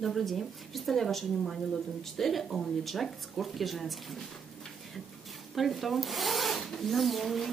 Добрый день. Представляю ваше внимание лот номер 4 Only Jackets, куртки женские. Пальто на молнии,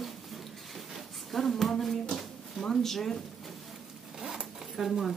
с карманами, манжет, карман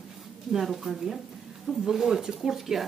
на рукаве. Ну, в лоте куртки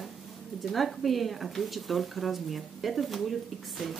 одинаковые, отличие только размер. Этот будет XL.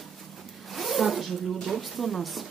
Также для удобства у нас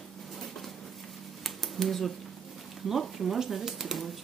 внизу кнопки можно расстегнуть.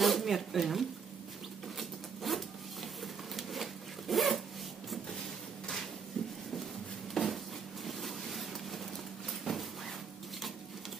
Размер М.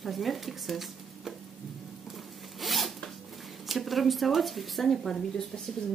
Размер XS. Все подробности о в описании под видео. Спасибо за внимание.